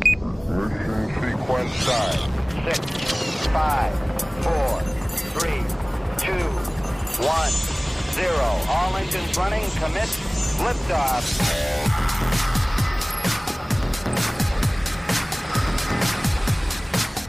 Mission sequence start. Six, five, four, three, two, one, zero. All engines running. Commit. Liftoff.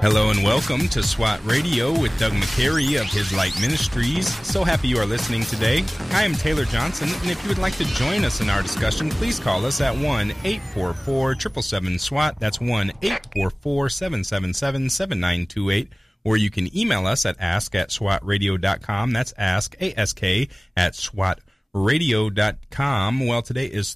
Hello and welcome to SWAT Radio with Doug McCrary of His Light Ministries. So happy you are listening today. I am Taylor Johnson, and if you would like to join us in our discussion, please call us at 1 844 777 SWAT. That's 1 844 777 7928. Or you can email us at ask at swatradio.com. That's ask, A-S-K, at swatradio.com. Well, today is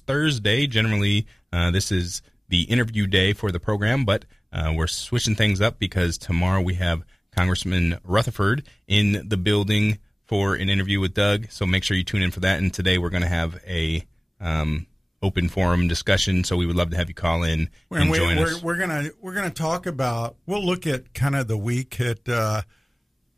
Thursday. Generally, uh, this is the interview day for the program, but uh, we're switching things up because tomorrow we have Congressman Rutherford in the building for an interview with Doug. So make sure you tune in for that. And today we're going to have a um, open forum discussion. So we would love to have you call in and, And we, join we're, us. we're gonna we're gonna talk about. We'll look at kind of the week at uh,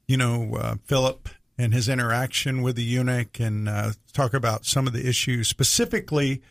you know uh, Philip and his interaction with the eunuch, and uh, talk about some of the issues specifically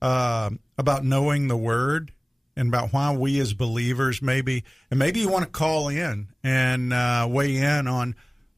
uh, about knowing the word and about why we as believers maybe and maybe you want to call in and uh, weigh in on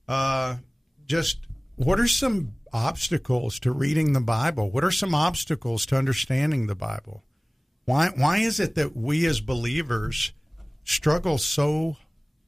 uh, just what are some obstacles to reading the Bible? What are some obstacles to understanding the Bible? Why why is it that we as believers struggle so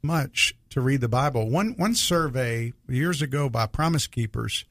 much to read the Bible? One one survey years ago by Promise Keepers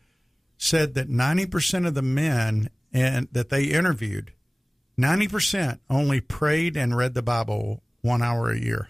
said that 90% of the men and that they interviewed 90% only prayed and read the Bible 1 hour a year.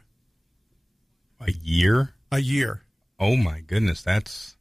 a year? A year. Oh my goodness, that's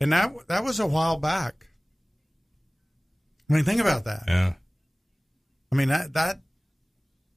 And that that was a while back. I mean, think about that. yeah, I mean, that that,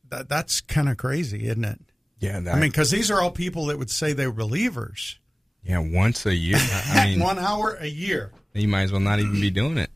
that that's kind of crazy, isn't it? yeah. That, I mean, because these are all people that would say they were believers. yeah, once a year. I mean, one hour a year. you might as well not even be doing it.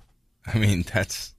I mean, that's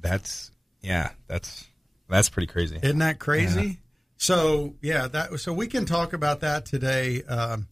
that's yeah, that's that's pretty crazy. Isn't that crazy? So yeah, that so we can talk about that today. Um,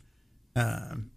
um,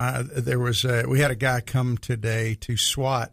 uh, there was a, we had a guy come today to SWAT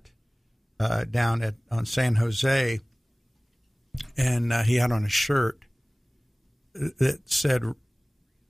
uh, down at on San Jose, and uh, he had on a shirt that said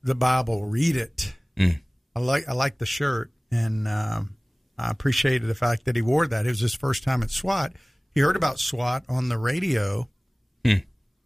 the Bible, read it. Mm. I like I like the shirt, and um, I appreciated the fact that he wore that. It was his first time at SWAT. He heard about SWAT on the radio,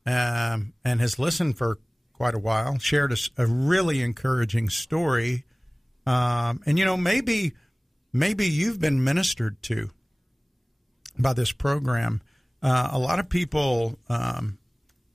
um, and has listened for quite a while. Shared a really encouraging story, um, and you know maybe maybe you've been ministered to by this program. Uh, a lot of people um,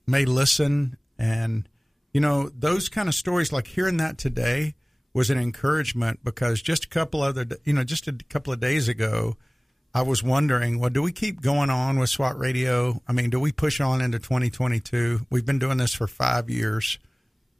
may listen, and you know those kind of stories, like hearing that today, was an encouragement because just a couple other, you know, just a couple of days ago, I was wondering, well, do we keep going on with SWAT Radio? I mean, do we push on into 2022? We've been doing this for five years,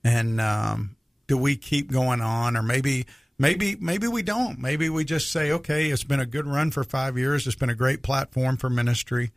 and um, do we keep going on, or maybe, maybe, maybe we don't? Maybe we just say, okay, it's been a good run for five years. It's been a great platform for ministry,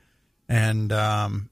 and um,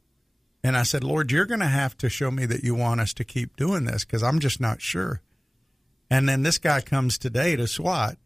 and I said, Lord, you're going to have to show me that you want us to keep doing this because I'm just not sure. And then this guy comes today to SWAT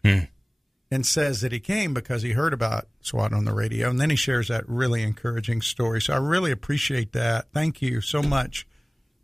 and says that he came because he heard about SWAT on the radio. And then he shares that really encouraging story. So I really appreciate that. Thank you so much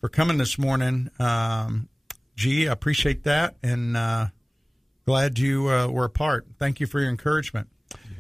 for coming this morning. Um, G, I appreciate that. And uh, glad you uh, were a part. Thank you for your encouragement.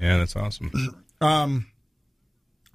Yeah, that's awesome. Um,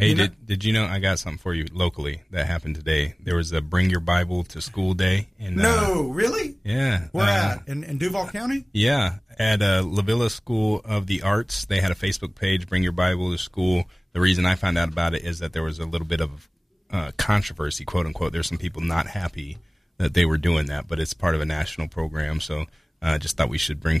Hey, You know- did did you know I got something for you locally that happened today? There was a Bring Your Bible to School Day. And, uh, no, really? yeah. Where uh, at? In, in Duval County? Yeah, at uh, La Villa School of the Arts, they had a Facebook page, Bring Your Bible to School. The reason I found out about it is that there was a little bit of uh, controversy, quote unquote. There's some people not happy that they were doing that, but it's part of a national program. So I uh, just thought we should bring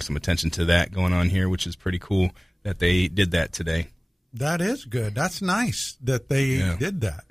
some attention to that going on here, which is pretty cool that they did that today. That is good. That's nice that they Yeah. did that.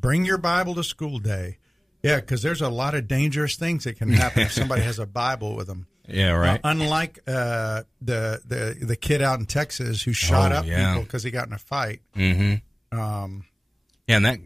Bring your Bible to school day. Yeah, because there's a lot of dangerous things that can happen if somebody has a Bible with them. Yeah, right. Uh, unlike uh, the the the kid out in Texas who shot Oh, up yeah. people because he got in a fight. mm-hmm. Um, Yeah, and that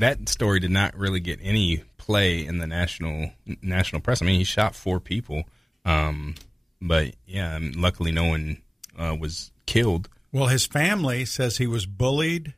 that story did not really get any play in the national national press. I mean, he shot four people, um, but yeah, luckily no one uh, was killed. Well, his family says he was bullied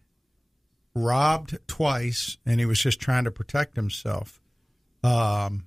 robbed twice, and he was just trying to protect himself. Um,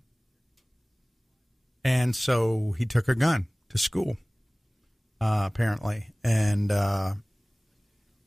and so he took a gun to school, uh, apparently, and uh,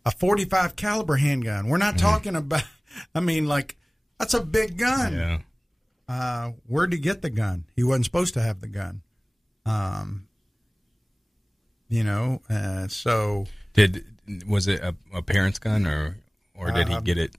a 45 caliber handgun. We're not Mm-hmm. talking about. I mean, like that's a big gun. Yeah. Uh, where'd he get the gun? He wasn't supposed to have the gun. Um, you know, uh, so Did was it a, a parent's gun or or did he Um, get it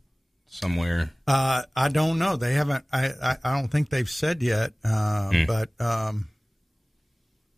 somewhere? uh, I don't know. They haven't. I, I, I don't think they've said yet. Uh, Hmm. But um,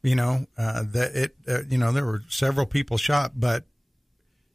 you know, uh, that it. Uh, you know, there were several people shot, but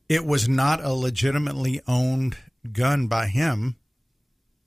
it was not a legitimately owned gun by him.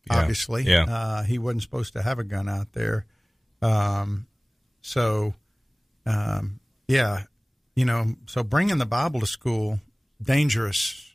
Yeah. Obviously, Yeah. Uh, he wasn't supposed to have a gun out there. Um, so, um, yeah, you know, so bringing the Bible to school dangerous,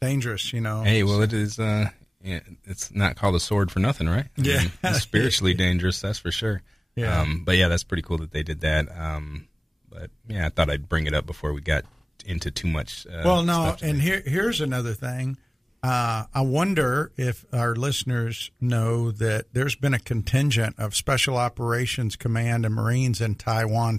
dangerous. You know, Hmm. Hey, well, it is. Uh, yeah, it's not called a sword for nothing, right? I Yeah. mean, it's spiritually dangerous, that's for sure. Yeah. Um, but yeah, that's pretty cool that they did that. Um, but yeah, I thought I'd bring it up before we got into too much. Uh, Well, no, and here here's another thing. Uh, I wonder if our listeners know that there's been a contingent of Special Operations Command and Marines in Taiwan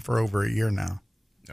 for over a year now.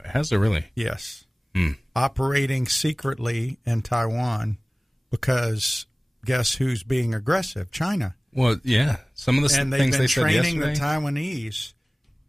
Has it really? Yes, Hmm. operating secretly in Taiwan because guess who's being aggressive? China, Well, yeah. Some of the and they've things been they said training the. Taiwanese.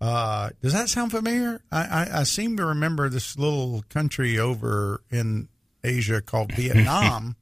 Uh, does that sound familiar? I, I, I seem to remember this little country over in Asia called Vietnam,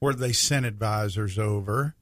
where they sent advisors over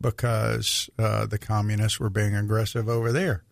because uh, the communists were being aggressive over there,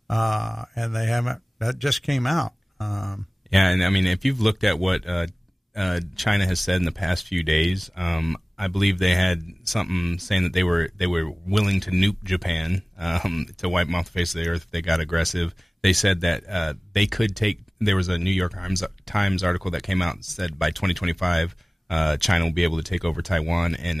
uh, and they haven't. That just came out. Um, Yeah, and I mean, if you've looked at what uh, uh, China has said in the past few days, um, I believe they had something saying that they were they were willing to nuke Japan um, to wipe them off the face of the earth if they got aggressive. They said that uh, they could take. There was a New York Times, Times article that came out and said by 2025, uh, China will be able to take over Taiwan, and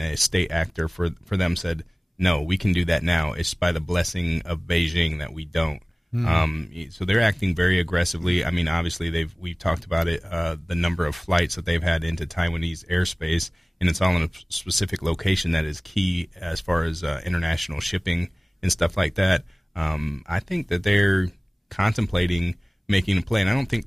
a state actor for for them said, "No, we can do that now. It's by the blessing of Beijing that we don't." Um, so they're acting very aggressively. I mean, obviously they've we've talked about it. Uh, the number of flights that they've had into Taiwanese airspace, and it's all in a specific location that is key as far as uh, international shipping and stuff like that. Um, I think that they're contemplating making a play, and I don't think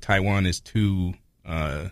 Taiwan is too uh,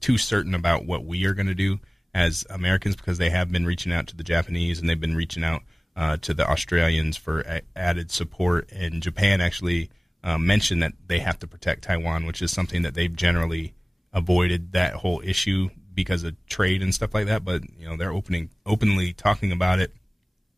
too certain about what we are going to do as Americans because they have been reaching out to the Japanese and they've been reaching out uh, to the Australians for a- added support. And Japan actually uh, mentioned that they have to protect Taiwan, which is something that they've generally avoided that whole issue because of trade and stuff like that. But you know they're opening openly talking about it.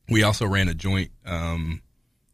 We also ran a joint um,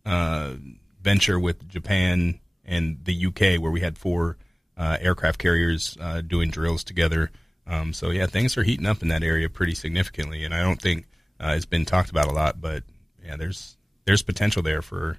uh, venture with Japan and the UK where we had four uh, aircraft carriers uh, doing drills together. Um, so yeah, things are heating up in that area pretty significantly, and I don't think uh, it's been talked about a lot. But yeah, there's there's potential there for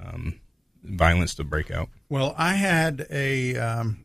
um, violence to break out. Well, I had a um,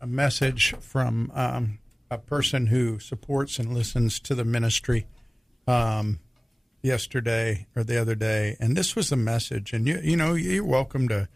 a message from um, a person who supports and listens to the ministry um, yesterday or the other day, and this was the message. And you you know you're welcome to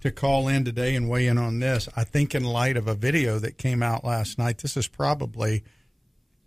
to call in today and weigh in on this. I think in light of a video that came out last night, this is probably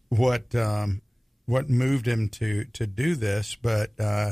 what um, what moved him to to do this. But uh,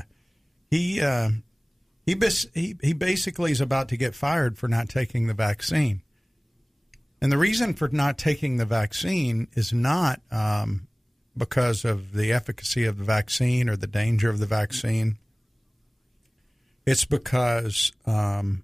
he. Uh, he, bas- he he basically is about to get fired for not taking the vaccine, and the reason for not taking the vaccine is not um, because of the efficacy of the vaccine or the danger of the vaccine. It's because um,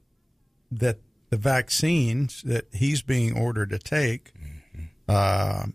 that the vaccines that he's being ordered to take uh,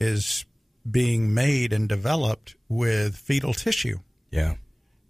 is being made and developed with fetal tissue. Yeah.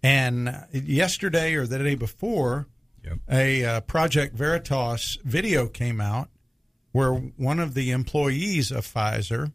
And yesterday or the day before, Yep. a uh, Project Veritas video came out where one of the employees of Pfizer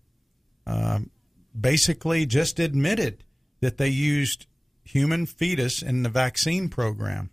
um, basically just admitted that they used human fetus in the vaccine program.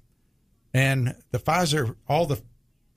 And the Pfizer, all the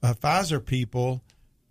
uh, Pfizer people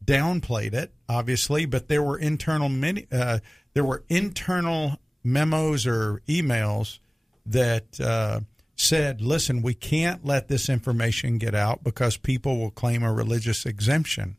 downplayed it, obviously, but there were internal many, uh, there were internal memos or emails that uh, said, "Listen, we can't let this information get out because people will claim a religious exemption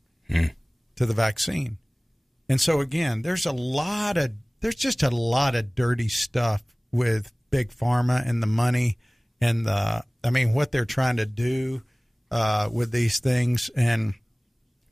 to the vaccine." And so again, there's a lot of there's just a lot of dirty stuff with big pharma and the money and the I mean what they're trying to do uh, with these things. And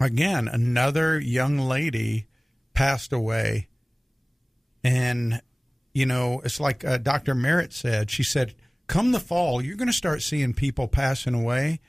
again, another young lady passed away, and you know it's like uh, Dr. Merritt said. She said, "Come the fall, you're going to start seeing people passing away."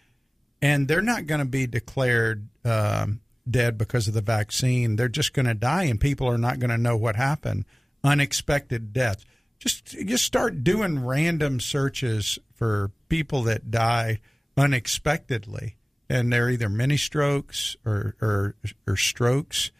And they're not going to be declared um, dead because of the vaccine. They're just going to die, and people are not going to know what happened. Unexpected deaths. Just just start doing random searches for people that die unexpectedly, and they're either mini strokes or, or or strokes,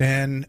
and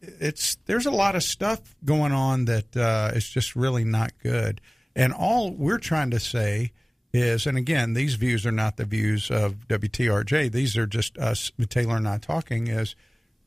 it's there's a lot of stuff going on that uh, is just really not good. And all we're trying to say is, and again, these views are not the views of WTRJ. These are just us, Taylor and I talking. Is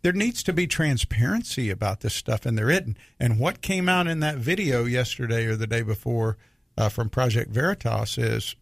there needs to be transparency about this stuff, and there isn't. And what came out in that video yesterday or the day before uh, from Project Veritas is,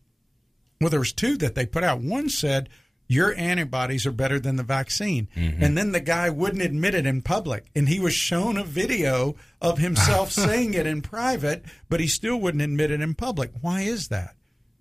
well, there was two that they put out. One said your antibodies are better than the vaccine, mm-hmm. and then the guy wouldn't admit it in public, and he was shown a video of himself saying it in private, but he still wouldn't admit it in public. Why is that?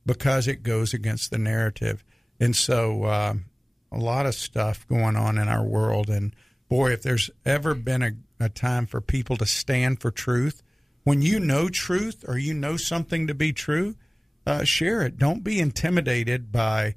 because it goes against the narrative. And so, uh, a lot of stuff going on in our world. And boy, if there's ever been a, a time for people to stand for truth, when you know truth or you know something to be true, uh, share it. Don't be intimidated by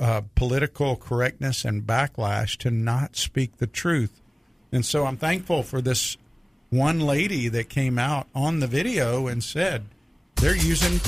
uh, political correctness and backlash to not speak the truth. And so I'm thankful for this one lady that came out on the video and said they're using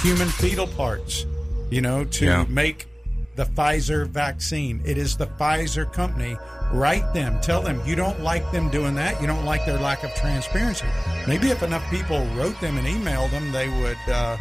human fetal parts, you know, to yeah. make the Pfizer vaccine. It is the Pfizer company. Write them. Tell them you don't like them doing that. You don't like their lack of transparency. Maybe if enough people wrote them and emailed them, they would uh,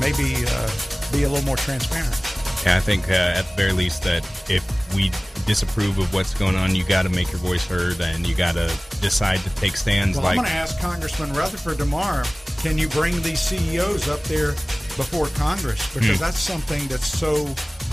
maybe uh, be a little more transparent. Yeah, I think uh, at the very least that if we disapprove of what's going on, you got to make your voice heard and you got to decide to take stands. Well, like I'm going to ask Congressman Rutherford tomorrow. Can you bring these CEOs up there before Congress? Because mm. that's something that's so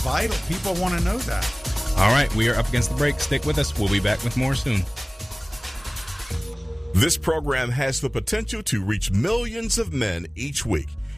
vital. People want to know that. All right, we are up against the break. Stick with us. We'll be back with more soon. This program has the potential to reach millions of men each week.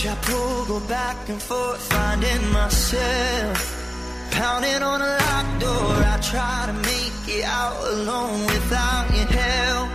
Push, I pull, go back and forth, finding myself. Pounding on a locked door, I try to make it out alone without your help.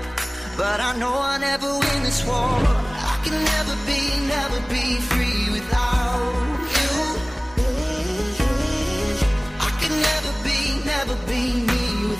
But I know I never win this war. I can never be, never be free without you. I can never be, never be.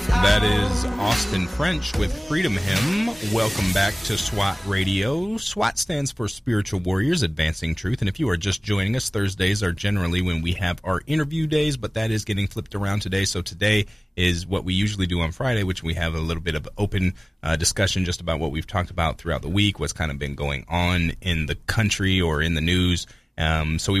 That is Austin French with Freedom Hymn. Welcome back to SWAT Radio. SWAT stands for Spiritual Warriors Advancing Truth. And if you are just joining us, Thursdays are generally when we have our interview days, but that is getting flipped around today. So today is what we usually do on Friday, which we have a little bit of open uh, discussion just about what we've talked about throughout the week, what's kind of been going on in the country or in the news. Um, so we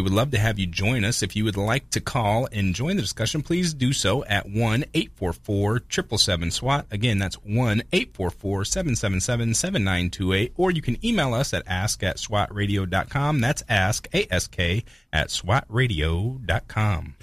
would love to have you join us. If you would like to call and join the discussion, please do so at 1 844 777 SWAT. Again, that's 1 844 777 7928. Or you can email us at ask at swatradio.com. That's ask, A S K, at swatradio.com.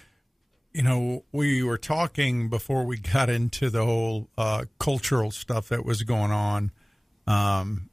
you know, we were talking before we got into the whole uh, cultural stuff that was going on. Um,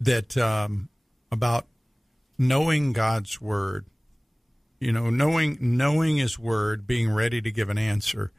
that um, about knowing God's word, you know, knowing knowing His word, being ready to give an answer,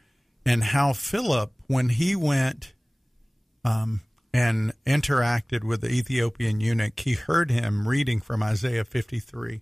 and how Philip, when he went um, and interacted with the Ethiopian eunuch, he heard him reading from Isaiah fifty three.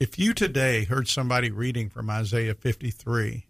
If you today heard somebody reading from Isaiah 53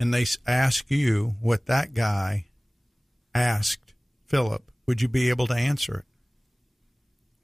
and they ask you what that guy asked Philip, would you be able to answer it?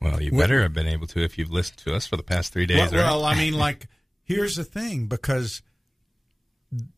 Well, you better have been able to if you've listened to us for the past three days. Well, right? well I mean, like, here's the thing because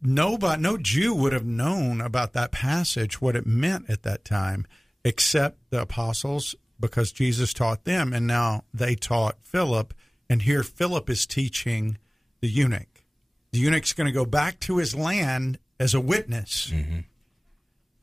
nobody, no Jew would have known about that passage, what it meant at that time, except the apostles, because Jesus taught them, and now they taught Philip and here Philip is teaching the eunuch. The eunuch's going to go back to his land as a witness. Mm-hmm.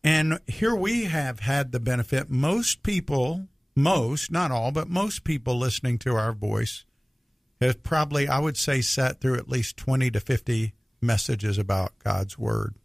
And here we have had the benefit. Most people, most, not all, but most people listening to our voice have probably, I would say, sat through at least 20 to 50 messages about God's word.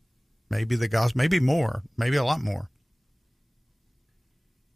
Maybe the gospel, maybe more, maybe a lot more.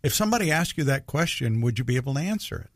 If somebody asked you that question, would you be able to answer it?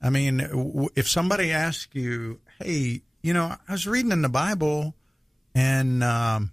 I mean, if somebody asked you, "Hey, you know, I was reading in the Bible, and um,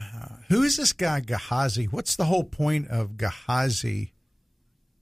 uh, who is this guy Gehazi? What's the whole point of Gehazi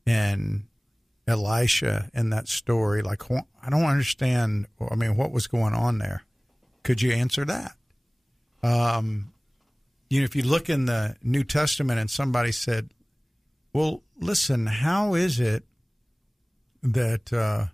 and Elisha in that story? Like, I don't understand. I mean, what was going on there? Could you answer that? Um, you know, if you look in the New Testament and somebody said, "Well, listen, how is it?" that uh,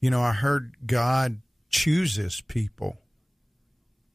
you know I heard God chooses people.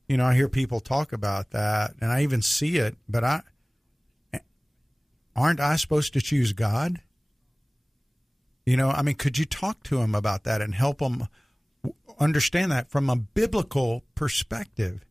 You know, I hear people talk about that, and I even see it. But I aren't I supposed to choose God? You know, I mean, could you talk to him about that and help him understand that from a biblical perspective?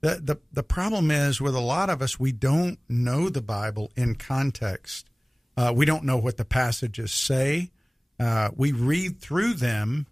The, the, the problem is with a lot of us, we don't know the Bible in context. Uh, we don't know what the passages say. Uh, we read through them,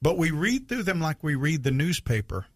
but we read through them like we read the newspaper.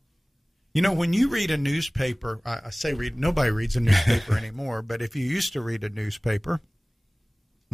You know, when you read a newspaper, I, I say read. Nobody reads a newspaper anymore. But if you used to read a newspaper,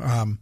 um,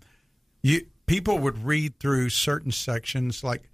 you people would read through certain sections. Like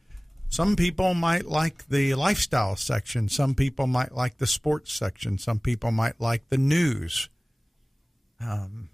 some people might like the lifestyle section. Some people might like the sports section. Some people might like the news. Um,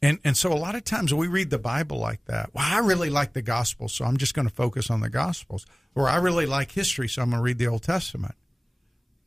and and so a lot of times we read the Bible like that. Well, I really like the Gospels, so I'm just going to focus on the Gospels. Or I really like history, so I'm going to read the Old Testament.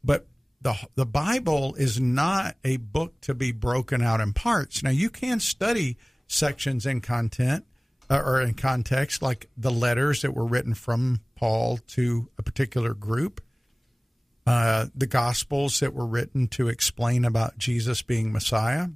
But the the Bible is not a book to be broken out in parts. Now you can study sections in content uh, or in context, like the letters that were written from Paul to a particular group, uh, the Gospels that were written to explain about Jesus being Messiah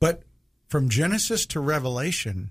but from Genesis to Revelation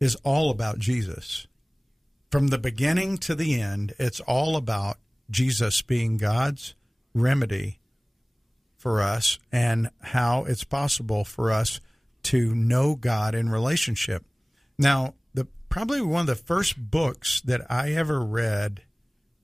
is all about Jesus. From the beginning to the end, it's all about Jesus being God's remedy for us and how it's possible for us to know God in relationship. Now, the probably one of the first books that I ever read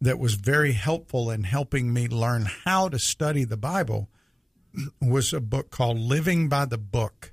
that was very helpful in helping me learn how to study the Bible was a book called Living by the Book.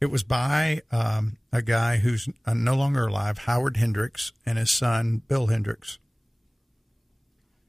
It was by um, a guy who's uh, no longer alive, Howard Hendricks, and his son, Bill Hendricks.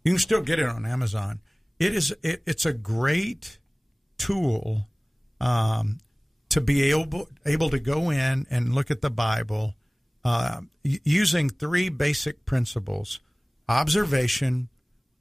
You can still get it on Amazon. It is it, it's a great tool um, to be able able to go in and look at the Bible uh, using three basic principles: observation,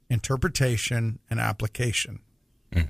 interpretation, and application. Mm.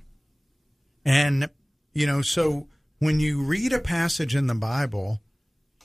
And you know, so when you read a passage in the Bible,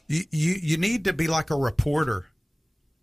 you, you, you need to be like a reporter,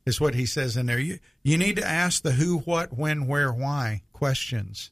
is what he says in there. You, you need to ask the who, what, when, where, why questions.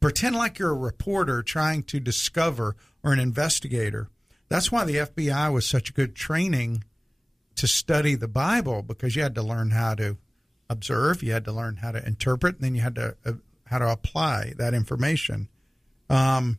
Pretend like you're a reporter trying to discover or an investigator. That's why the FBI was such a good training to study the Bible because you had to learn how to observe, you had to learn how to interpret, and then you had to uh, how to apply that information. Um,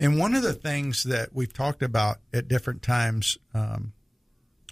and one of the things that we've talked about at different times um,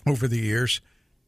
over the years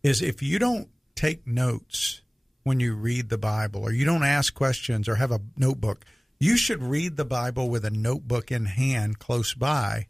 is if you don't take notes when you read the Bible or you don't ask questions or have a notebook, you should read the Bible with a notebook in hand close by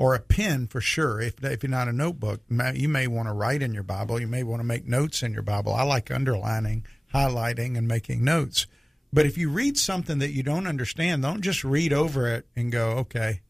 or a pen for sure. If, if you're not a notebook, you may want to write in your Bible. You may want to make notes in your Bible. I like underlining, highlighting, and making notes. But if you read something that you don't understand, don't just read over it and go, okay.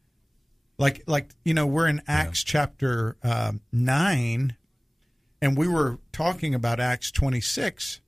Like, like you know, we're in Acts yeah. chapter uh, 9, and we were talking about Acts 26,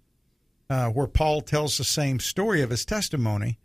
uh, where Paul tells the same story of his testimony,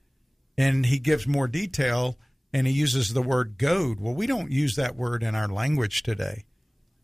and he gives more detail, and he uses the word goad. Well, we don't use that word in our language today.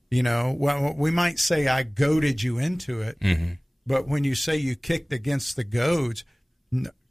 You know, well, we might say, I goaded you into it. Mm-hmm. But when you say you kicked against the goads,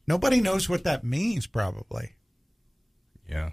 nobody knows what that means, probably. Yeah.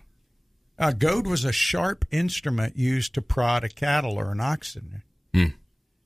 A goad was a sharp instrument used to prod a cattle or an oxen. Mm.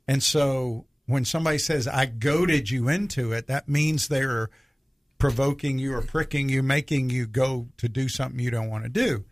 And so when somebody says, I goaded you into it, that means they're provoking you or pricking you, making you go to do something you don't want to do.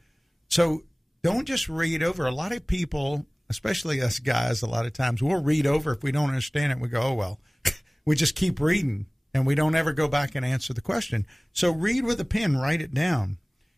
So don't just read over. A lot of people, especially us guys, a lot of times we'll read over. If we don't understand it, we go, oh, well, we just keep reading and we don't ever go back and answer the question. So read with a pen, write it down.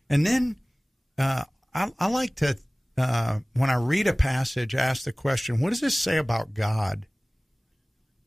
And then uh, I, I, like to, uh, when I read a passage, ask the question, what does this say about God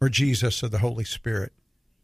or Jesus or the Holy Spirit?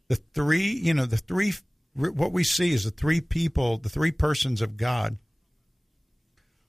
The three, you know, the three, what we see is the three people, the three persons of God.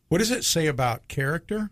What does it say about character?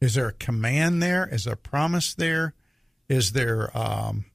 Is there a command there? Is there a promise there? Is there um,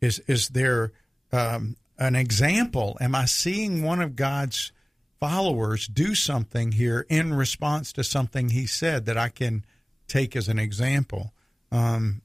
is is there um, an example? Am I seeing one of God's followers do something here in response to something He said that I can take as an example? Um,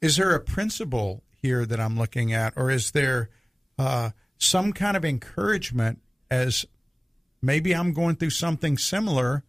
is there a principle here that I'm looking at, or is there uh, some kind of encouragement as maybe I'm going through something similar?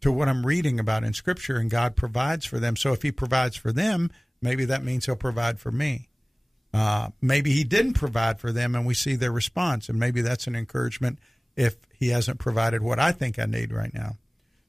to what I'm reading about in Scripture, and God provides for them. So if He provides for them, maybe that means He'll provide for me. Uh, maybe he didn't provide for them and we see their response. And maybe that's an encouragement if he hasn't provided what I think I need right now.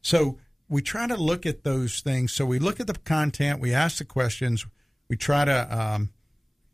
So we try to look at those things. So we look at the content, we ask the questions, we try to um,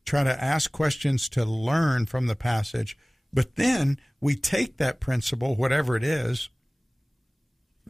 try to ask questions to learn from the passage, but then we take that principle, whatever it is,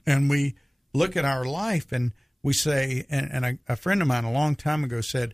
and we look at our life and we say, and, and a, a friend of mine a long time ago said,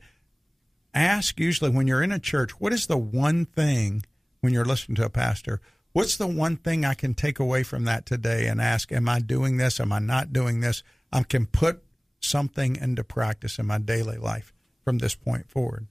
ask usually when you're in a church, what is the one thing when you're listening to a pastor? What's the one thing I can take away from that today and ask, am I doing this? Am I not doing this? I can put something into practice in my daily life from this point forward.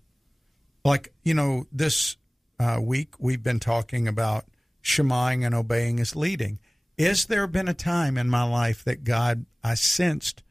Like, you know, this uh, week we've been talking about shemaing and obeying is leading. Is there been a time in my life that God, I sensed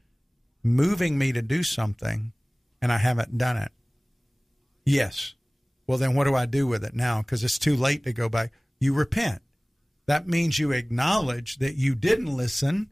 moving me to do something and I haven't done it? Yes. Well, then what do I do with it now? Because it's too late to go back. You repent. That means you acknowledge that you didn't listen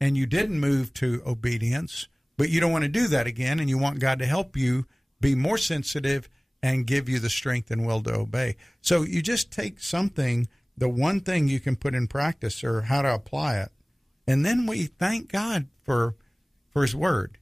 and you didn't move to obedience, but you don't want to do that again. And you want God to help you be more sensitive and give you the strength and will to obey. So you just take something, the one thing you can put in practice or how to apply it. And then we thank God for for his word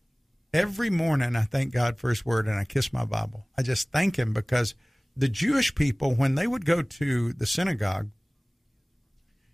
every morning I thank God for His Word and I kiss my Bible. I just thank Him because the Jewish people, when they would go to the synagogue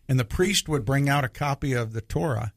and the priest would bring out a copy of the Torah,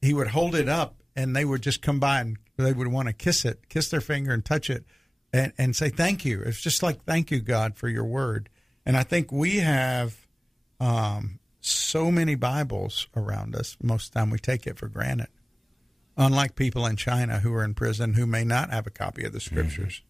he would hold it up and they would just come by and they would want to kiss it, kiss their finger and touch it and, and say thank you. It's just like thank you, God, for your word. And I think we have um, so many Bibles around us. Most of the time we take it for granted unlike people in China who are in prison who may not have a copy of the mm-hmm. scriptures. Mm-hmm.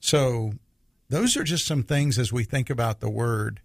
So, those are just some things as we think about the word.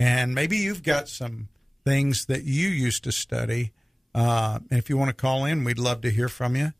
And maybe you've got some things that you used to study. Uh, and if you want to call in, we'd love to hear from you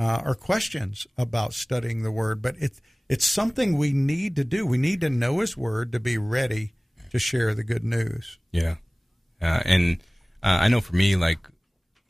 uh, or questions about studying the word. But it's, it's something we need to do. We need to know his word to be ready to share the good news. Yeah. Uh, and uh, I know for me, like,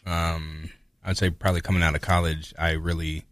um, I'd say probably coming out of college, I really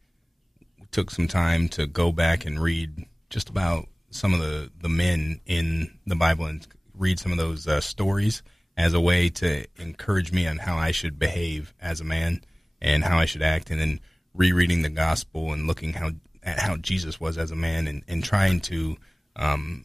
took some time to go back and read just about some of the, the men in the Bible and read some of those uh, stories as a way to encourage me on how I should behave as a man and how I should act. And then rereading the gospel and looking how at how Jesus was as a man and, and trying to um,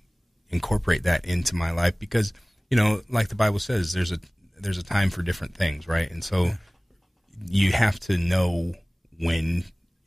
incorporate that into my life because you know, like the Bible says, there's a there's a time for different things, right? And so you have to know when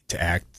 to act,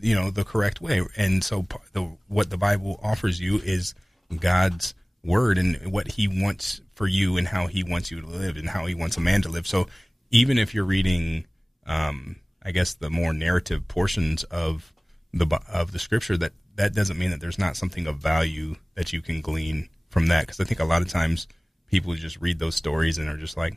you know, the correct way. And so the, what the Bible offers you is God's word and what He wants for you and how He wants you to live and how He wants a man to live. So even if you're reading, um, I guess the more narrative portions of the of the Scripture, that that doesn't mean that there's not something of value that you can glean from that. Because I think a lot of times people just read those stories and are just like,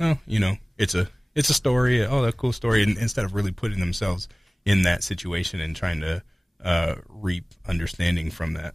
oh, you know, it's a it's a story. Oh, that cool story. And instead of really putting themselves in that situation and trying to uh, reap understanding from that.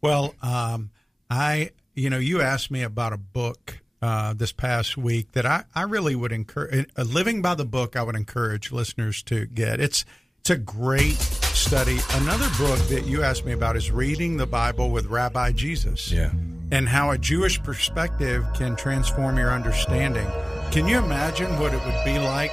Well, um, I, you know, you asked me about a book uh, this past week that I, I really would encourage. Uh, living by the book, I would encourage listeners to get. It's it's a great study. Another book that you asked me about is Reading the Bible with Rabbi Jesus. Yeah. And how a Jewish perspective can transform your understanding. Can you imagine what it would be like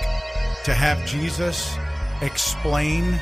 to have Jesus explain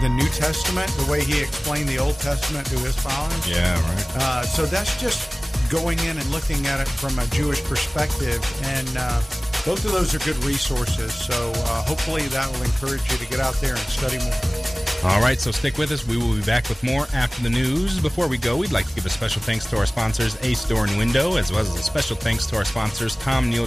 the New Testament the way he explained the Old Testament to his followers? Yeah, right. Uh, so that's just going in and looking at it from a Jewish perspective. And uh, both of those are good resources. So uh, hopefully that will encourage you to get out there and study more. All right, so stick with us. We will be back with more after the news. Before we go, we'd like to give a special thanks to our sponsors, Ace Door and Window, as well as a special thanks to our sponsors, Tom Neal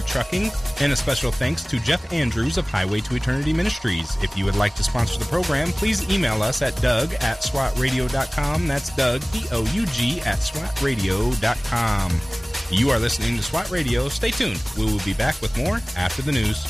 Trucking, and a special thanks to Jeff Andrews of Highway to Eternity Ministries. If you would like to sponsor the program, please email us at doug at swatradio.com. That's Doug, D-O-U-G, at swatradio.com. You are listening to SWAT Radio. Stay tuned. We will be back with more after the news.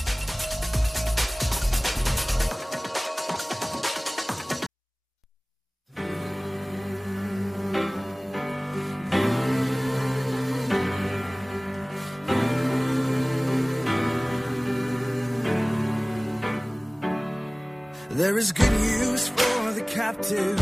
There is good news for the captive,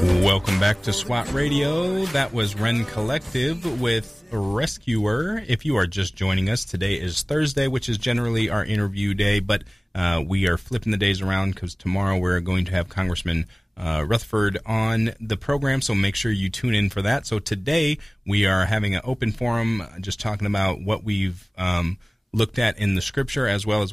Welcome back to SWAT Radio. That was Rend Collective with Rescuer. If you are just joining us, today is Thursday, which is generally our interview day, but uh, we are flipping the days around because tomorrow we're going to have Congressman uh, Rutherford on the program, so make sure you tune in for that. So today we are having an open forum, just talking about what we've um, looked at in the scripture as well as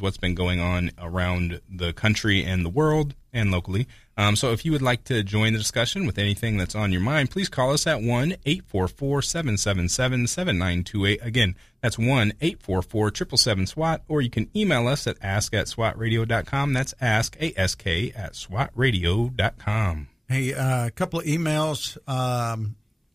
what's been going on around the country and the world and locally. Um, so if you would like to join the discussion with anything that's on your mind, please call us at 1 844 777 7928. Again, that's 1 844 777 SWAT, or you can email us at ask at swatradio.com. That's ask, ask at swatradio.com. Hey, uh, a couple of emails. Um,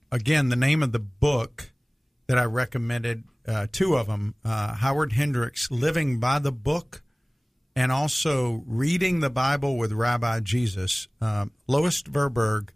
again, the name of the book that I recommended, uh, two of them uh, Howard Hendricks, Living by the Book and also reading the Bible with Rabbi Jesus. Uh, Lois Tverberg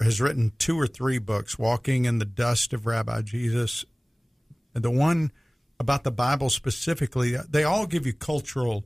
has written two or three books, Walking in the Dust of Rabbi Jesus. The one about the Bible specifically, they all give you cultural,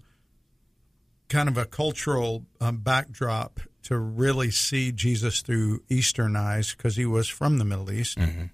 kind of a cultural um, backdrop to really see Jesus through Eastern eyes because he was from the Middle East. Mm-hmm.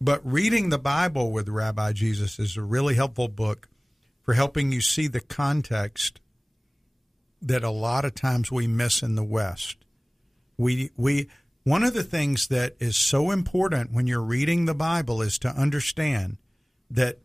But reading the Bible with Rabbi Jesus is a really helpful book for helping you see the context that a lot of times we miss in the West. We we one of the things that is so important when you're reading the Bible is to understand that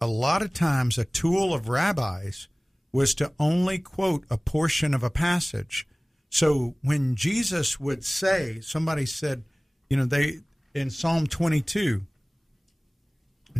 a lot of times a tool of rabbis was to only quote a portion of a passage. So when Jesus would say, somebody said, you know, they in Psalm 22,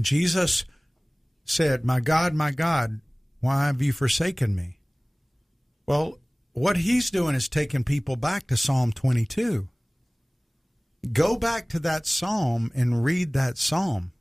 Jesus said, My God, my God, why have you forsaken me? Well, what he's doing is taking people back to Psalm 22. Go back to that psalm and read that psalm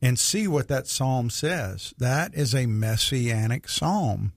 and see what that psalm says. That is a messianic psalm.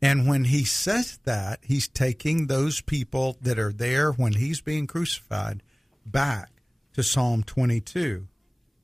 And when he says that, he's taking those people that are there when he's being crucified back to Psalm 22.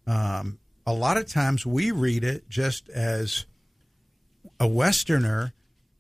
Um, a lot of times we read it just as a Westerner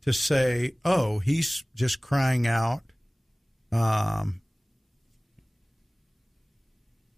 to say, "Oh, he's just crying out." Um,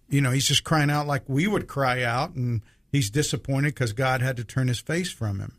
you know, he's just crying out like we would cry out, and he's disappointed because God had to turn his face from him.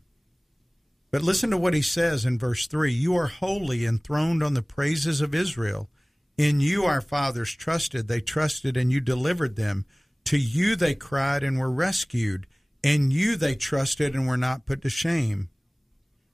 But listen to what he says in verse 3 You are holy, enthroned on the praises of Israel. In you our fathers trusted. They trusted, and you delivered them. To you they cried and were rescued. In you they trusted and were not put to shame.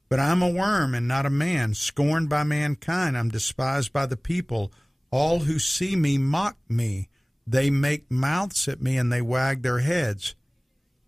But I'm a worm and not a man, scorned by mankind. I'm despised by the people. All who see me mock me. They make mouths at me and they wag their heads.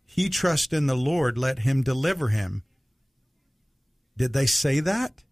He trusts in the Lord, let him deliver him. Did they say that?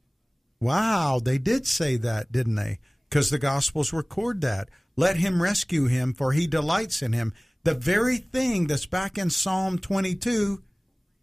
Wow, they did say that, didn't they? Because the Gospels record that. Let him rescue him, for he delights in him. The very thing that's back in Psalm 22,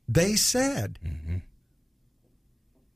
they said. Mm-hmm.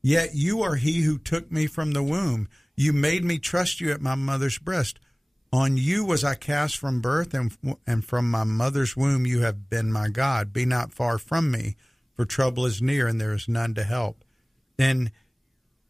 Yet you are he who took me from the womb. You made me trust you at my mother's breast. On you was I cast from birth, and, and from my mother's womb you have been my God. Be not far from me, for trouble is near, and there is none to help. And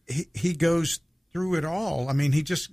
he, he goes through it all. I mean, he just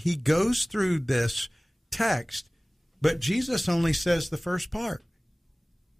he goes through this text, but Jesus only says the first part.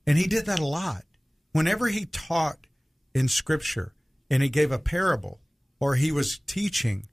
And he did that a lot. Whenever he taught in Scripture, and he gave a parable or he was teaching,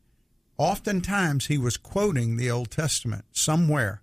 oftentimes he was quoting the Old Testament somewhere.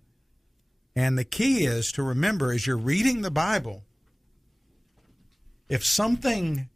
And the key is to remember as you're reading the Bible, if something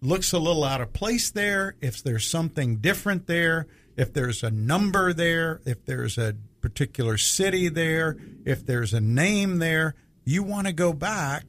looks a little out of place there, if there's something different there, if there's a number there, if there's a particular city there, if there's a name there, you want to go back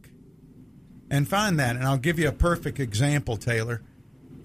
and find that. And I'll give you a perfect example, Taylor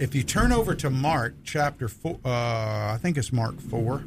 if you turn over to Mark chapter four, uh, I think it's Mark four.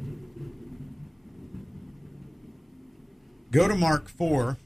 Go to Mark four,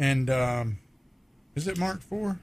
and um, is it Mark four?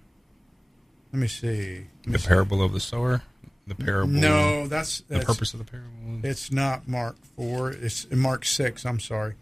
Let me see. Let me the see. parable of the sower. The parable. No, that's, that's the purpose of the parable. It's not Mark four. It's Mark six. I'm sorry.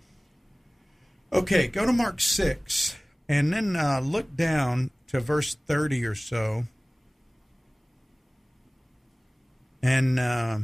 Okay, go to Mark six, and then uh, look down to verse 30 or so. And uh,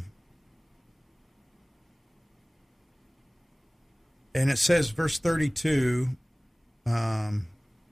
and it says verse 32 um,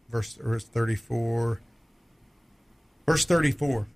verse, verse 34 verse 34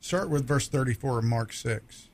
start with verse 34 of mark 6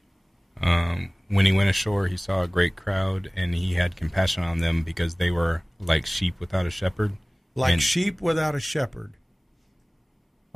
um, when he went ashore he saw a great crowd and he had compassion on them because they were like sheep without a shepherd like and, sheep without a shepherd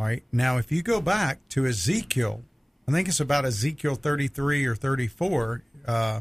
all right. Now, if you go back to Ezekiel, I think it's about Ezekiel 33 or 34, uh,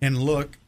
and look,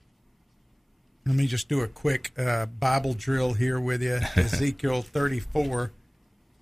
let me just do a quick uh, Bible drill here with you. Ezekiel 34.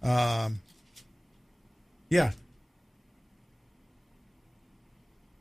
Um, yeah.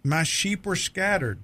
My sheep were scattered.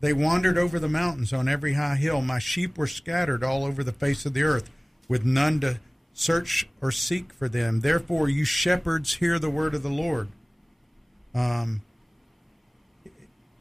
They wandered over the mountains on every high hill. My sheep were scattered all over the face of the earth, with none to search or seek for them. Therefore, you shepherds, hear the word of the Lord. Um,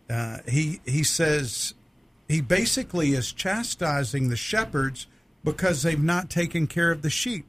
uh, he he says he basically is chastising the shepherds because they've not taken care of the sheep.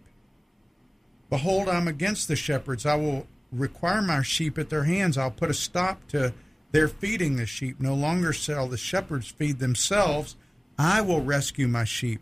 Behold, I'm against the shepherds. I will require my sheep at their hands. I'll put a stop to their feeding the sheep. No longer shall the shepherds feed themselves. I will rescue my sheep.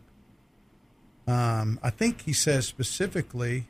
Um, I think he says specifically,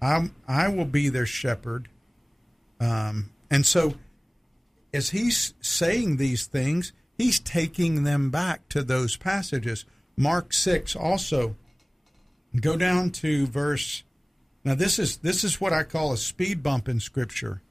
I'm, I will be their shepherd. Um, and so, as he's saying these things, he's taking them back to those passages. Mark 6 also. Go down to verse. Now, this is, this is what I call a speed bump in Scripture.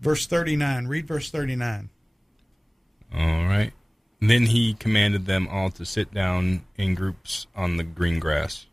Verse 39. Read verse 39. All right. Then he commanded them all to sit down in groups on the green grass.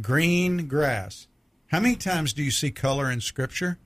Green grass. How many times do you see color in Scripture?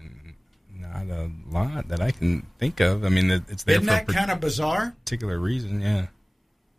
Mm, not a lot that I can think of. I mean, it's there Isn't for that kind of bizarre? Particular reason, yeah.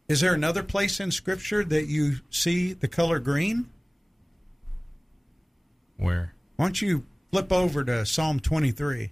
Is there another place in Scripture that you see the color green? Where? Why don't you flip over to Psalm 23?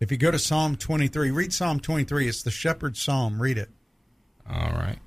If you go to Psalm 23, read Psalm 23. It's the shepherd's psalm. Read it. All right.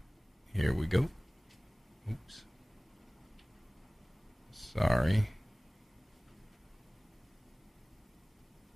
Here we go. Oops. Sorry.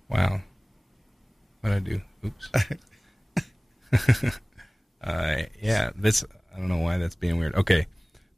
Wow. What'd I do? Oops. uh, yeah, this, I don't know why that's being weird. Okay.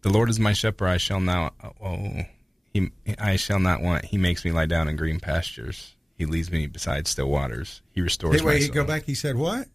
The Lord is my shepherd, I shall not, oh, he, I shall not want. He makes me lie down in green pastures. He leads me beside still waters. He restores Hey, my wait, soul. go back. He said what?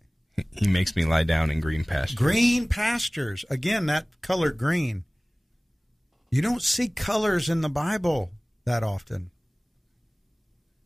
He makes me lie down in green pastures. Green pastures. Again, that color green. You don't see colors in the Bible that often.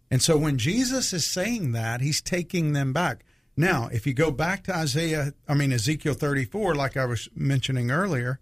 And so when Jesus is saying that, he's taking them back. Now, if you go back to Isaiah, I mean, Ezekiel 34, like I was mentioning earlier,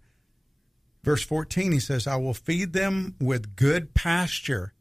verse 14, he says, I will feed them with good pasture.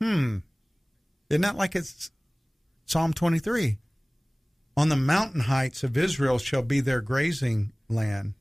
Hmm. Isn't that like it's Psalm 23? On the mountain heights of Israel shall be their grazing land.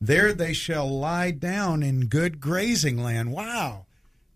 There they shall lie down in good grazing land. Wow.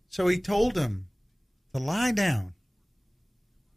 So he told them to lie down.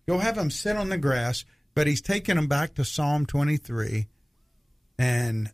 Go have him sit on the grass, but he's taking him back to Psalm 23. And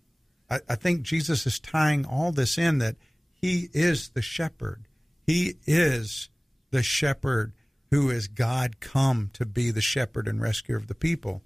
I, I think Jesus is tying all this in that he is the shepherd. He is the shepherd who is God come to be the shepherd and rescuer of the people.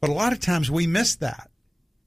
But a lot of times we miss that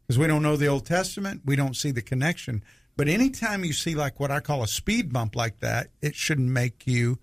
because we don't know the Old Testament. We don't see the connection. But anytime you see like what I call a speed bump like that, it should make you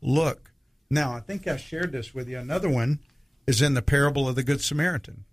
look. Now, I think I shared this with you. Another one is in the parable of the Good Samaritan.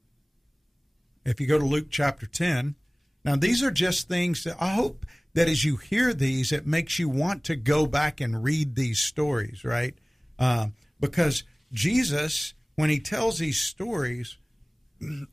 If you go to Luke chapter 10, now these are just things that I hope that as you hear these, it makes you want to go back and read these stories, right? Uh, because Jesus, when he tells these stories,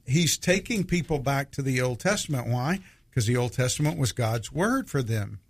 he's taking people back to the Old Testament. Why? Because the Old Testament was God's word for them.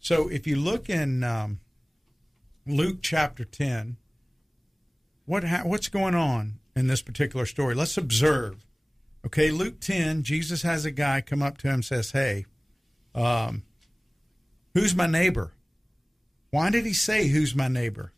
So if you look in um, Luke chapter 10, what ha- what's going on in this particular story? Let's observe. Okay, Luke 10, Jesus has a guy come up to him and says, Hey, um, who's my neighbor? Why did he say, Who's my neighbor?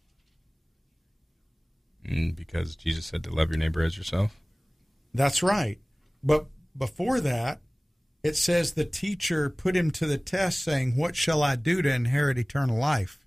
Mm, because Jesus said to love your neighbor as yourself. That's right. But before that, it says the teacher put him to the test, saying, What shall I do to inherit eternal life?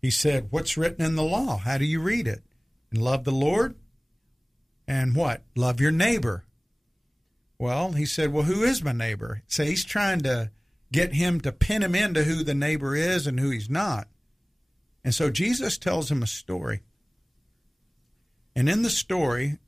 He said, What's written in the law? How do you read it? And love the Lord? And what? Love your neighbor. Well, he said, Well, who is my neighbor? So he's trying to get him to pin him into who the neighbor is and who he's not. And so Jesus tells him a story. And in the story,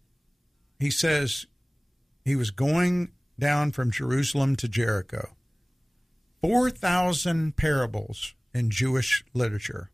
he says he was going down from Jerusalem to Jericho. 4,000 parables in Jewish literature.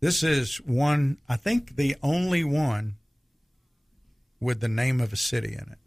This is one, I think the only one with the name of a city in it.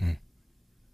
Mm.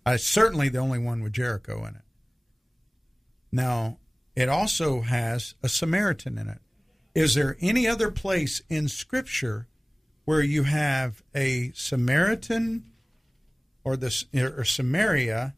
Uh, certainly the only one with Jericho in it. Now, it also has a Samaritan in it. Is there any other place in Scripture where you have a Samaritan or the or Samaria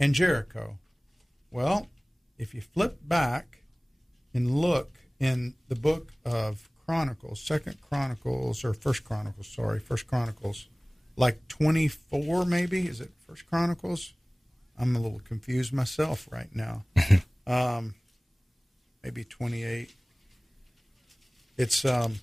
and Jericho? Well, if you flip back and look in the book of Chronicles, Second Chronicles or First Chronicles, sorry, First Chronicles, like twenty four maybe is it First Chronicles? I'm a little confused myself right now. um, maybe twenty eight. It's um,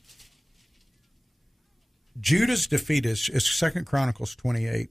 Judah's defeat is, is Second Chronicles 28.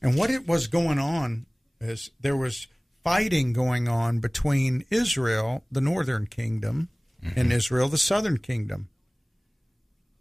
And what it was going on is there was fighting going on between Israel, the northern kingdom, and Israel, the southern kingdom.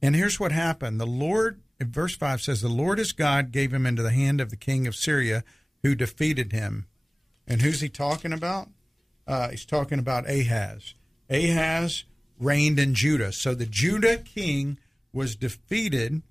And here's what happened. The Lord, verse 5 says, The Lord his God gave him into the hand of the king of Syria, who defeated him. And who's he talking about? Uh, he's talking about Ahaz. Ahaz reigned in Judah. So the Judah king was defeated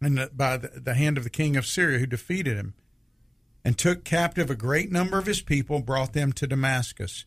in the, by the, the hand of the king of Syria, who defeated him and took captive a great number of his people, brought them to Damascus.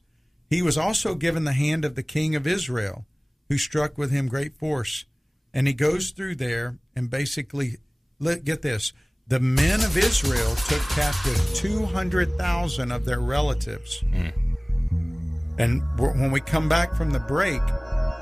He was also given the hand of the king of Israel, who struck with him great force. And he goes through there and basically, let, get this the men of Israel took captive 200,000 of their relatives. Hmm. And when we come back from the break,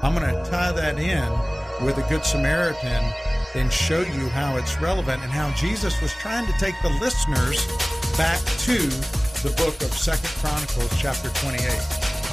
I'm going to tie that in with a Good Samaritan and show you how it's relevant and how Jesus was trying to take the listeners back to the book of Second Chronicles, chapter 28.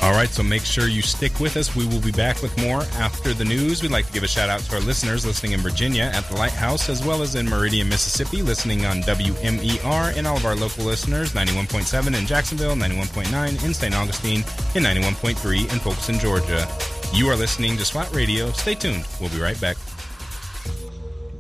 All right, so make sure you stick with us. We will be back with more after the news. We'd like to give a shout out to our listeners listening in Virginia at the Lighthouse, as well as in Meridian, Mississippi, listening on WMER, and all of our local listeners 91.7 in Jacksonville, 91.9 in St. Augustine, and 91.3 in Folkston, Georgia. You are listening to SWAT Radio. Stay tuned. We'll be right back.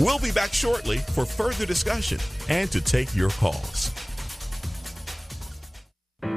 We'll be back shortly for further discussion and to take your calls.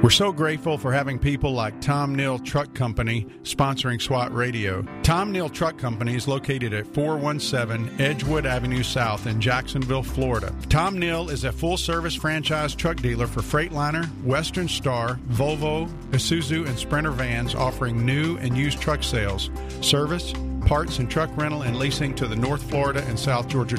We're so grateful for having people like Tom Nehl Truck Company sponsoring SWAT Radio. Tom Nehl Truck Company is located at 417 Edgewood Avenue South in Jacksonville, Florida. Tom Nehl is a full service franchise truck dealer for Freightliner, Western Star, Volvo, Isuzu, and Sprinter vans offering new and used truck sales, service, parts and truck rental and leasing to the North Florida and South Georgia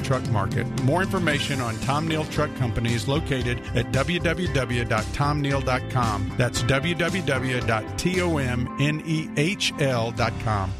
truck market. More information on Tom Nehl Truck Company is located at www.tomnehl.com. That's www.tomnehl.com.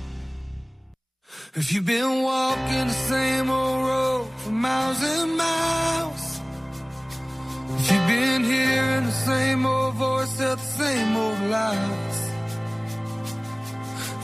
If you've been walking the same old road for miles and miles, if you've been hearing the same old voice at the same old lies.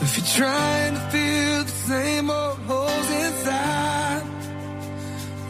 If you're trying to fill the same old holes inside,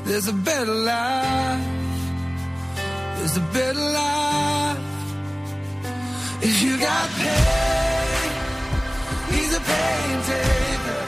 there's a better life. There's a better life. If you got pain, he's a pain taker.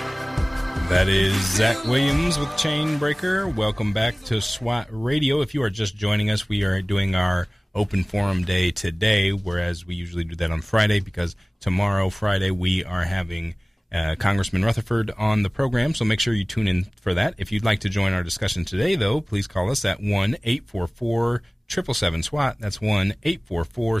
That is Zach Williams with Chainbreaker. Welcome back to SWAT Radio. If you are just joining us, we are doing our open forum day today, whereas we usually do that on Friday because tomorrow, Friday, we are having uh, Congressman Rutherford on the program. So make sure you tune in for that. If you'd like to join our discussion today, though, please call us at 1 844 777 SWAT. That's 1 844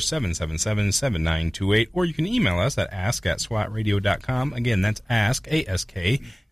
777 7928. Or you can email us at ask at swatradio.com. Again, that's ask, ask,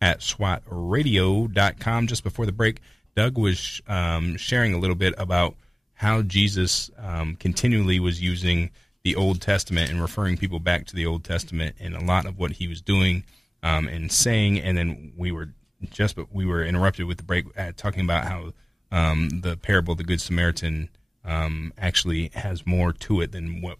at swatradio.com. Just before the break, Doug was um, sharing a little bit about how Jesus um, continually was using the Old Testament and referring people back to the Old Testament and a lot of what he was doing um, and saying. And then we were just, but we were interrupted with the break at talking about how um, the parable of the Good Samaritan um, actually has more to it than what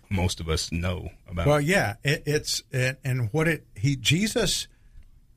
most of us know about. Well, yeah, it, it's it, and what it he Jesus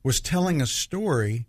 was telling a story,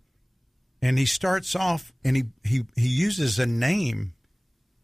and he starts off and he he he uses a name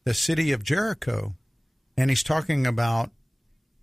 the city of Jericho, and he's talking about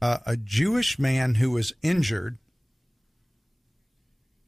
uh, a Jewish man who was injured,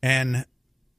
and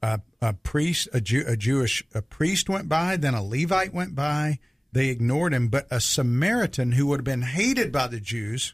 a, a priest, a, Jew, a Jewish a priest went by, then a Levite went by. They ignored him, but a Samaritan who would have been hated by the Jews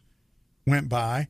went by.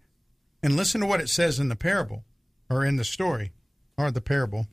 And listen to what it says in the parable, or in the story, or the parable.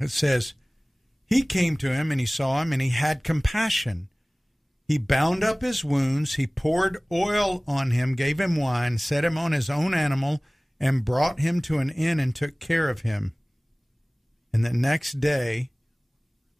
It says, He came to him and he saw him and he had compassion he bound up his wounds, he poured oil on him, gave him wine, set him on his own animal, and brought him to an inn and took care of him. And the next day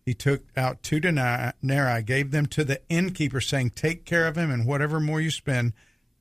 he took out two denarii, gave them to the innkeeper, saying, Take care of him, and whatever more you spend,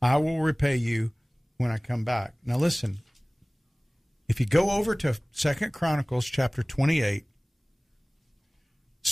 I will repay you when I come back. Now listen, if you go over to Second Chronicles chapter 28,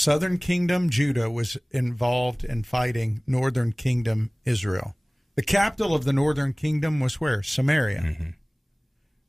Southern Kingdom Judah was involved in fighting Northern Kingdom Israel. The capital of the Northern Kingdom was where? Samaria. Mm-hmm.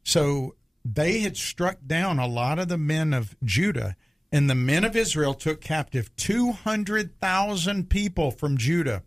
So they had struck down a lot of the men of Judah, and the men of Israel took captive 200,000 people from Judah,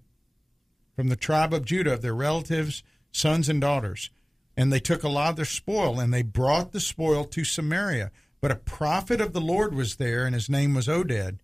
from the tribe of Judah, of their relatives, sons, and daughters. And they took a lot of their spoil, and they brought the spoil to Samaria. But a prophet of the Lord was there, and his name was Oded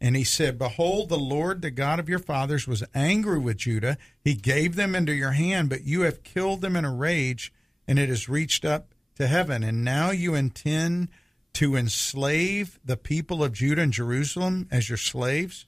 and he said, Behold, the Lord, the God of your fathers, was angry with Judah. He gave them into your hand, but you have killed them in a rage, and it has reached up to heaven. And now you intend to enslave the people of Judah and Jerusalem as your slaves?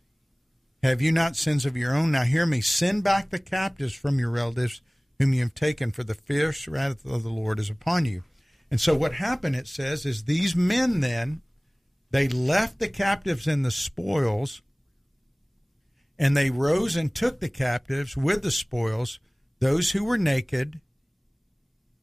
Have you not sins of your own? Now hear me. Send back the captives from your relatives whom you have taken, for the fierce wrath of the Lord is upon you. And so what happened, it says, is these men then, they left the captives and the spoils, and they rose and took the captives with the spoils, those who were naked,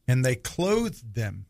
and they clothed them.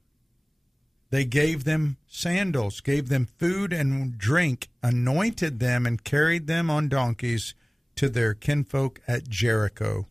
They gave them sandals, gave them food and drink, anointed them, and carried them on donkeys to their kinfolk at Jericho,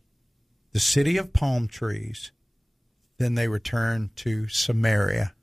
the city of palm trees. Then they returned to Samaria.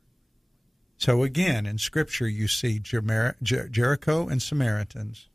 So again, in Scripture, you see Jer- Jer- Jericho and Samaritans.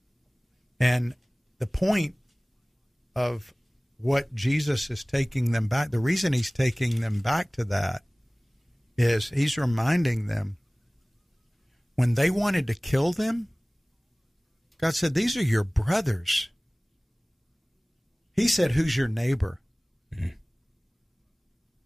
And the point of what Jesus is taking them back, the reason he's taking them back to that is he's reminding them when they wanted to kill them, God said, These are your brothers. He said, Who's your neighbor? Mm-hmm.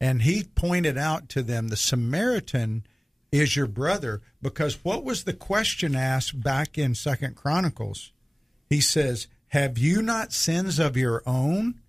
And he pointed out to them, The Samaritan is your brother. Because what was the question asked back in Second Chronicles? He says, Have you not sins of your own?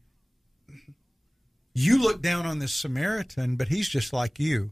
You look down on this Samaritan, but he's just like you.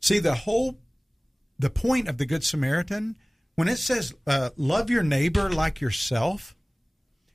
See, the whole the point of the Good Samaritan, when it says uh, love your neighbor like yourself,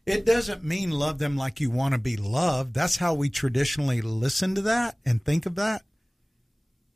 it doesn't mean love them like you want to be loved. That's how we traditionally listen to that and think of that.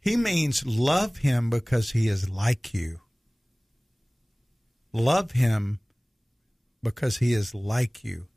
He means love him because he is like you. Love him because he is like you.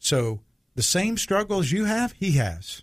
So the same struggles you have, he has.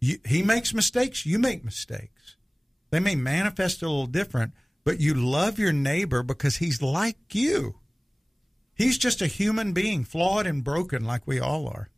You, he makes mistakes, you make mistakes. They may manifest a little different, but you love your neighbor because he's like you. He's just a human being, flawed and broken like we all are.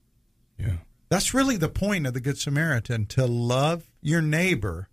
Yeah. That's really the point of the Good Samaritan to love your neighbor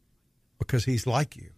because he's like you.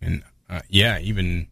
And uh, yeah, even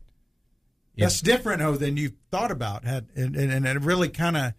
that's different oh than you thought about had and, and, and it really kind of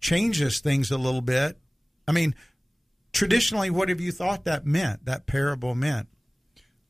changes things a little bit. I mean, traditionally, what have you thought that meant? That parable meant?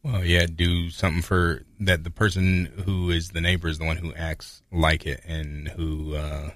Well, yeah, do something for that. The person who is the neighbor is the one who acts like it, and who, uh,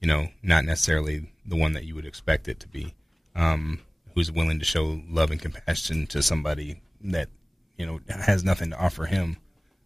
you know, not necessarily the one that you would expect it to be. Um, who's willing to show love and compassion to somebody that you know has nothing to offer him.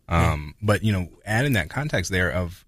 Um, yeah. But you know, adding that context there of,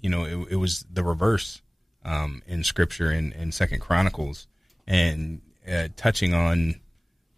you know, it, it was the reverse um, in Scripture in, in Second Chronicles, and uh, touching on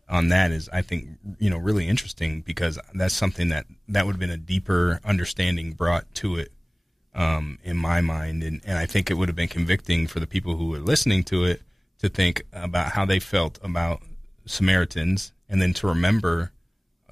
on that is I think you know really interesting because that's something that that would have been a deeper understanding brought to it um, in my mind and, and I think it would have been convicting for the people who were listening to it to think about how they felt about Samaritans and then to remember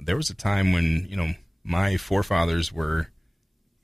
there was a time when you know my forefathers were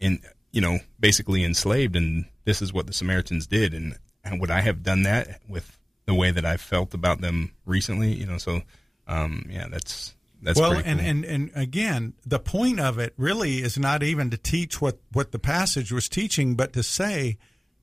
in you know basically enslaved and this is what the Samaritans did and would I have done that with the way that I felt about them recently. You know, so um, yeah, that's that's well, cool. and, and and again, the point of it really is not even to teach what what the passage was teaching, but to say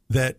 that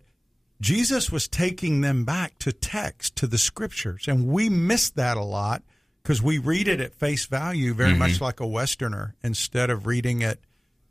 Jesus was taking them back to text to the scriptures, and we miss that a lot because we read it at face value, very mm-hmm. much like a Westerner, instead of reading it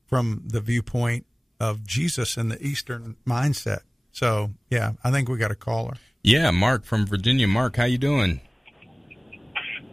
from the viewpoint of Jesus and the Eastern mindset. So, yeah, I think we got a caller. Yeah, Mark from Virginia. Mark, how you doing?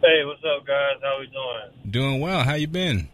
Hey, what's up, guys? How we doing? Doing well. How you been?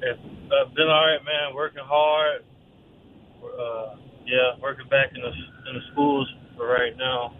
It's uh, been all right, man. Working hard. Uh, yeah, working back in the in the schools for right now.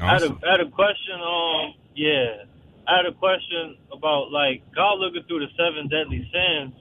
Awesome. I, had a, I had a question. Um, yeah, I had a question about like God looking through the seven deadly sins.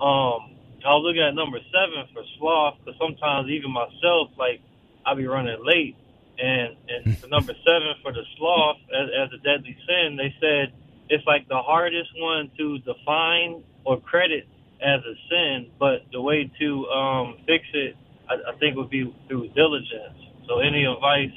Um, I was looking at number seven for sloth because sometimes even myself, like, I'll be running late and and the number seven for the sloth as, as a deadly sin, they said it's like the hardest one to define or credit as a sin, but the way to um, fix it, I, I think, would be through diligence. So, any advice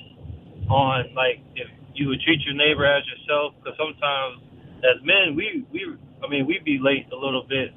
on like if you would treat your neighbor as yourself? Because sometimes, as men, we we I mean, we be late a little bit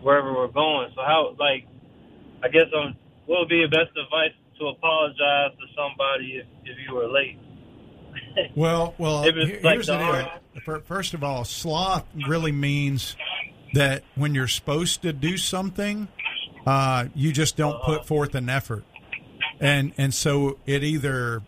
wherever we're going. So, how like I guess um, what would be your best advice to apologize to somebody if, if you were late. well, well, here's like the deal. First of all, sloth really means that when you're supposed to do something, uh, you just don't put forth an effort, and and so it either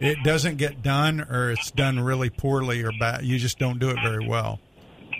it doesn't get done or it's done really poorly or bad. You just don't do it very well.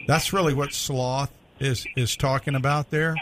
That's really what sloth is is talking about there.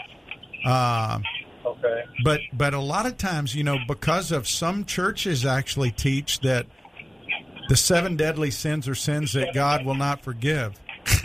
Uh, Okay. but but a lot of times, you know, because of some churches actually teach that the seven deadly sins are sins that God will not forgive.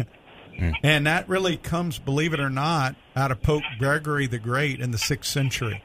and that really comes, believe it or not, out of Pope Gregory the Great in the sixth century.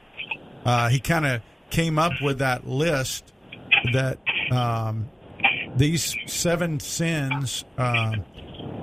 Uh, he kind of came up with that list that um, these seven sins, um,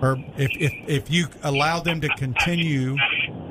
or if, if if you allow them to continue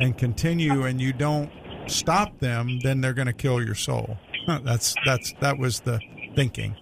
and continue, and you don't stop them, then they're going to kill your soul. That's that's that was the thinking.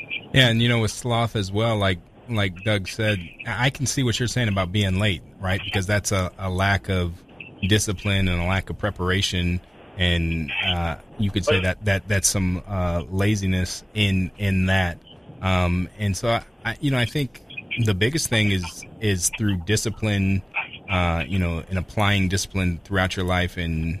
Yeah, and you know with sloth as well, like like Doug said, I can see what you're saying about being late, right? Because that's a, a lack of discipline and a lack of preparation, and uh, you could say that that that's some uh, laziness in in that. Um, and so, I, I, you know, I think the biggest thing is is through discipline, uh, you know, and applying discipline throughout your life in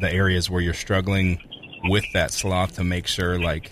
the areas where you're struggling with that sloth to make sure, like,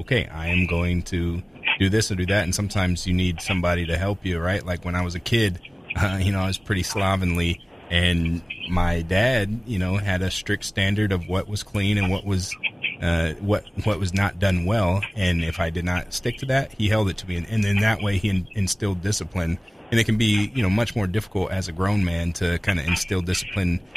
okay, I am going to do this or do that. And sometimes you need somebody to help you, right? Like when I was a kid, uh, you know, I was pretty slovenly. And my dad, you know, had a strict standard of what was clean and what was uh, what what was not done well. And if I did not stick to that, he held it to me. And, and in that way, he in, instilled discipline. And it can be, you know, much more difficult as a grown man to kind of instill discipline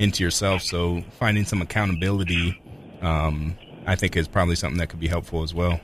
into yourself. So finding some accountability, um, I think, is probably something that could be helpful as well.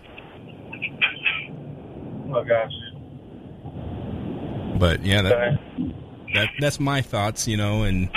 You. But yeah, that, that that's my thoughts, you know, and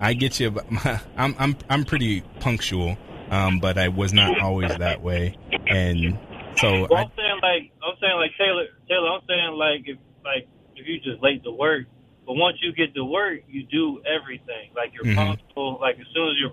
I get you. My, I'm I'm I'm pretty punctual, um, but I was not always that way, and so Well, I, I'm saying like I'm saying like Taylor Taylor. I'm saying like if like if you just late to work, but once you get to work, you do everything. Like you're Mhm. punctual. Like as soon as you're.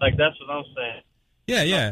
Like that's what I'm saying. yeah, yeah,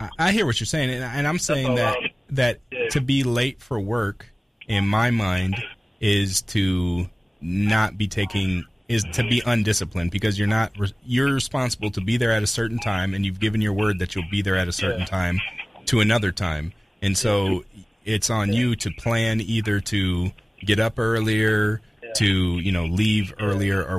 I, I hear what you're saying, and, and I'm saying that. That to be late for work, in my mind, is to not be taking is to be undisciplined because you're not you're responsible to be there at a certain time, and you've given your word that you'll be there at a certain time to another time, and so it's on you to plan either to get up earlier to you know leave earlier or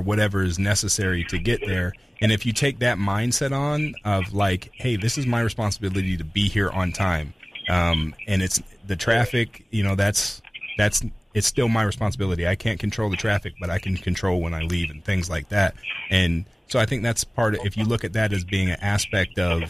whatever is necessary to get there. And if you take that mindset on of like hey this is my responsibility to be here on time um, and it's the traffic you know that's that's it's still my responsibility i can't control the traffic but i can control when i leave and things like that and so i think that's part of if you look at that as being an aspect of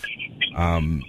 um,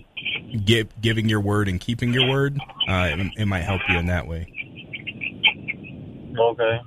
give, giving your word and keeping your word uh, it, it might help you in that way okay.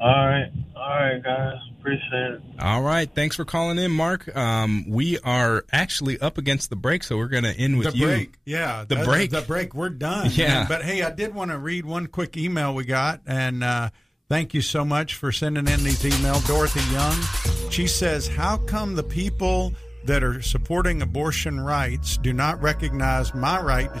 All right, all right, guys. Appreciate it. All right. Thanks for calling in, Mark. Um, we are actually up against the break, so we're going to end with the you. break, yeah, The that- break. the break. We're done. Yeah. but hey, I did want to read one quick email we got, and uh, thank you so much for sending in these emails, Dorothy Young. She says, "How come the people?" That are supporting abortion rights do not recognize my right to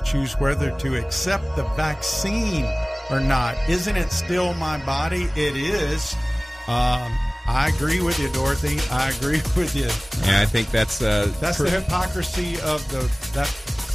choose whether to accept the vaccine or not. Isn't it still my body? It is. Um, I agree with you, Dorothy. I agree with you. Yeah, I think that's uh, That's per- the hypocrisy of the that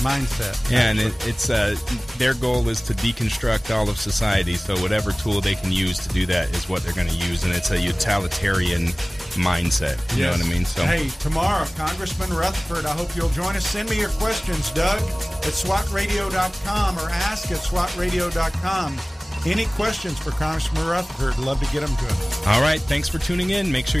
mindset. yeah, and it, it's uh, their goal is to deconstruct all of society. So whatever tool they can use to do that is what they're going to use, and it's a utilitarian mindset. You know what I mean? So hey, tomorrow, Congressman Rutherford, I hope you'll join us. Send me your questions, Doug, at swatradio.com or ask at swatradio.com. Any questions for Congressman Rutherford? Love to get them to him. all right. Thanks for tuning in. Make sure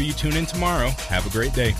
you tune in tomorrow. Have a great day.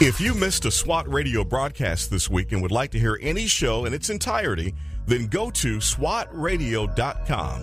If you missed a SWAT radio broadcast this week and would like to hear any show in its entirety, then go to SWATradio.com.